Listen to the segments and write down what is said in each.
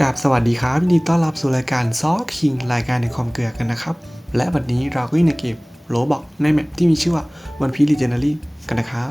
กราบสวัสดีครับยินดีต้อนรับสู่รายการซอคิงรายการในความเกลือกันนะครับ และวันนี้เราก็อยู่ในเกมโลบอกในแมปที่มีชื่อว่า One Piece Legendary กันนะครับ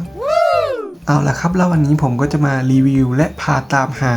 เอาละครับ แล้ววันนี้ผมก็จะมารีวิวและพาตามหา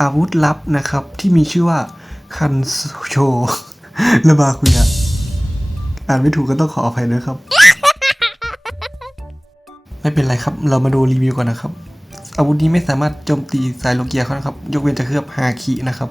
อาวุธลับนะครับ ที่มีชื่อว่าคันโชระบาคุยะอ่านไม่ถูกก็ต้องขออภัยด้วยครับ ไม่เป็นไรครับ เรามาดูรีวิวก่อนนะครับ อาวุธนี้ไม่สามารถโจมตีสายโลเกียเขานะครับ ยกเว้นจะเคลือบฮาคินะครับ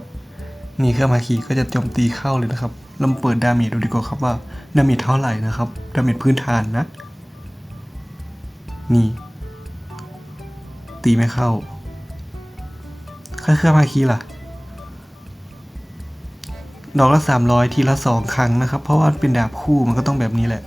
นี่เคลือบฮาคิก็จะโจมตีเข้าเลยนะครับเรามาเปิดดาเมจดูดีกว่าครับว่าดาเมจเท่าไหร่นะครับดาเมจพื้นฐานนะ นี่ ตีไม่เข้าแค่เคลือบฮาคิล่ะดอกละสามร้อยทีละสองครั้งนะครับ เพราะว่ามันเป็นดาบคู่มันก็ต้องแบบนี้แหละ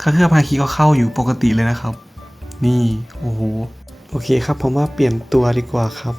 ค่าเครื่องพาคีก็เข้าอยู่ปกติเลยนะครับ นี่โอ้โหโอเคครับผมว่าเปลี่ยนตัวดีกว่าครับ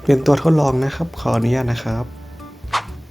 เปลี่ยนตัวทดลองนะครับ ขออนุญาตนะครับ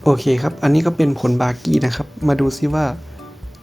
โอเคครับ อันนี้ก็เป็นผลบาร์กี้นะครับ มาดูซิว่า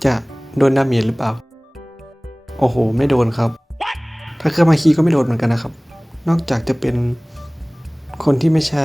จะโดนดาเมจหรือเปล่า โอ้โห ไม่โดนครับ ถ้าเครื่องมาคีก็ไม่โดนเหมือนกันนะครับ นอกจากจะเป็นคนที่ไม่ใช้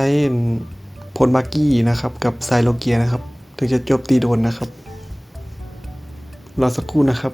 ผลบาร์กี้นะครับ กับไซโลเกียนะครับ ถึงจะจบตีโดนนะครับ รอสักครู่นะครับ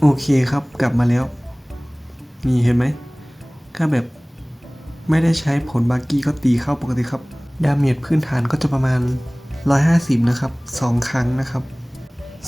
โอเคครับ กลับมาแล้ว นี่เห็นไหมก็แบบไม่ได้ใช้ผลบาร์กี้ก็ตีเข้าปกติครับ ดาเมจพื้นฐานก็จะประมาณ 150 นะครับ 2 ครั้งนะครับ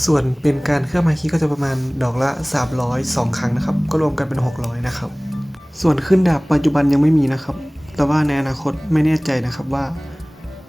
ส่วนเป็นการเครื่องมาคีก็จะประมาณดอกละ 300 2 ครั้งนะครับ ก็รวมกันเป็น 600 นะครับ ส่วนขึ้นดาบปัจจุบันยังไม่มีนะครับ แต่ว่าในอนาคตไม่แน่ใจนะครับว่า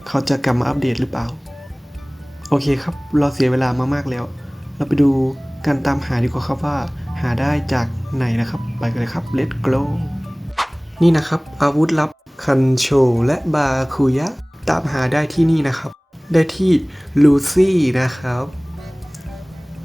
เขาจะกลับมาอัปเดตหรือเปล่า โอเคครับ เราเสียเวลามามากแล้ว เราไปดูการตามหาดีกว่าครับว่า หาได้จากไหนนะครับ ไปกันเลยครับ Let's go นี่นะครับ อาวุธลับคันโชและบาคุยะ ตามหาได้ที่นี่นะครับ ได้ที่ลูซี่นะครับ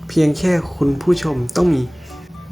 เพียงแค่คุณผู้ชมต้องมี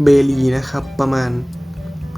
เบลีนะครับ ประมาณ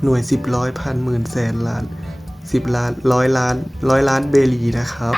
หน่วย 10ร้อยพันหมื่นแสนล้าน 10 ล้านร้อยล้านร้อยล้านเบลีนะครับ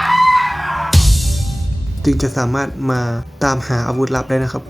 จึงจะสามารถมาตามหาอาวุธลับได้นะครับ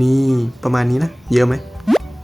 นี่ประมาณนี้นะ เยอะไหม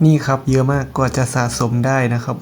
นี่ครับเยอะมากกว่าจะสะสมได้นะครับ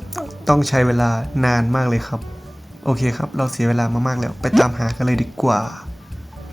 ต้องใช้เวลานานมากเลยครับ โอเคครับ เราเสียเวลามามากแล้ว ไปตามหากันเลยดีกว่า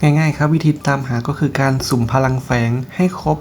ง่ายๆครับวิธีตามหาก็คือการสุ่มพลังแฝงให้ครบ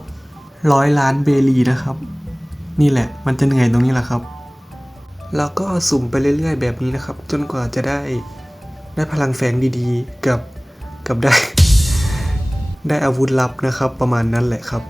ร้อยล้านเบลีนะครับ นี่แหละมันจะเหนื่อยตรงนี้แหละครับแล้วก็สุ่มไปเรื่อย ๆ แบบนี้นะครับ จนกว่าจะได้ได้พลังแฝงดีๆ กับกับได้ ได้อาวุธลับนะครับ ประมาณนั้นแหละครับ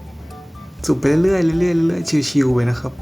สุ่มไปเรื่อยๆเรื่อยๆเรื่อยๆชิวๆไปนะครับ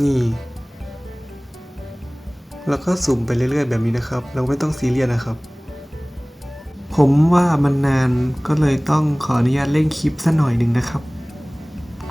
นี่ แล้วก็สุ่มไปเรื่อยๆแบบนี้นะครับ เราไม่ต้องซีเรียสนะครับ ผมว่ามันนานก็เลยต้องขออนุญาตเร่งคลิปสักหน่อยหนึ่งนะครับ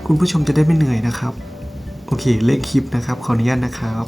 คุณผู้ชมจะได้ไม่เหนื่อยนะครับ โอเคเร่งคลิปนะครับ ขออนุญาตนะครับ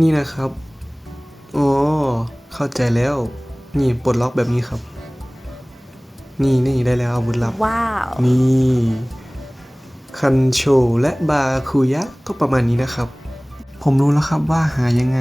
นี่นะครับ อ๋อ เข้าใจแล้ว นี่ปลดล็อกแบบนี้ครับ นี่นี่ได้แล้วอาวุธลับ ว้าว นี่ คันโชและบาคุยะก็ประมาณนี้นะครับ ผมรู้แล้วครับว่าหายังไง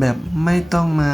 แบบไม่ต้องมา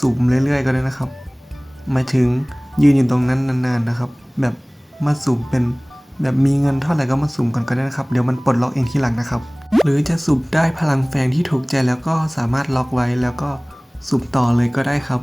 สุ่มเรื่อยๆ ก็ได้นะครับ หมายถึงยืนอยู่ตรงนั้นนานๆนะครับ แบบมาสุ่มเป็นแบบมีเงินเท่าไหร่ก็มาสุ่มก่อนก็ได้นะครับ เดี๋ยวมันปลดล็อกเองทีหลังนะครับ หรือจะสุ่มได้พลังแฟนที่ถูกใจแล้วก็สามารถล็อกไว้แล้วก็สุ่มต่อเลยก็ได้ครับ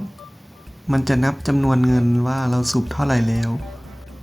มันจะนับจำนวนเงินว่าเราสุ่มเท่าไหร่แล้ว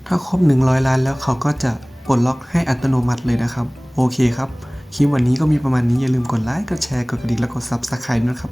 ถ้าครบ 100 ล้านแล้วเขาก็จะปลดล็อกให้อัตโนมัติเลยนะครับ โอเคครับ คลิปวันนี้ก็มีประมาณนี้อย่าลืมกดไลค์กดแชร์กดกระดิ่งแล้วกด Subscribe ด้วยนะครับ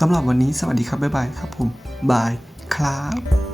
สำหรับวันนี้สวัสดีครับบ๊ายบายครับผมบายครับ